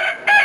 Ha ha!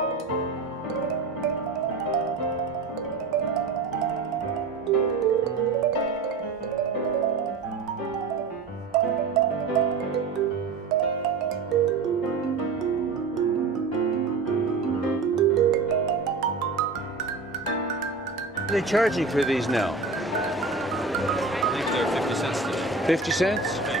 Are they charging for these now? I think they're 50 cents today. 50 cents?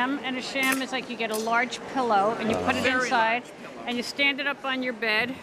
Sham, and a sham is like you get a large pillow and you put it inside, and you stand it up on your bed,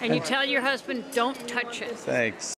and you tell your husband, "Don't touch it." Thanks.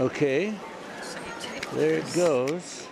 Okay, there it goes.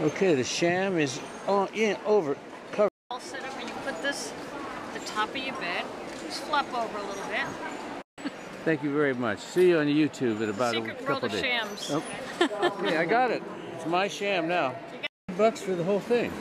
Okay, the sham is on in over covered. All set up, and you put this at the top of your bed. Just flop over a little bit. Thank you very much. See you on YouTube in about Secret a world couple of days. shams. Oh, okay, I got it. It's my sham now. Bucks for the whole thing.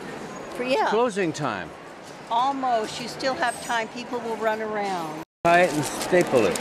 For, yeah, Closing time. almost. You still have time. People will run around. Tie it and staple it.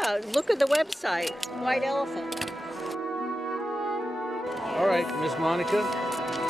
Yeah, look at the website. White Elephant. All right, Miss Monica.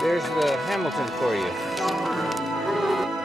There's the Hamilton for you.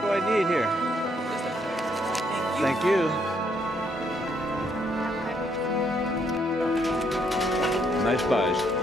What do I need here? Thank you. Nice buys.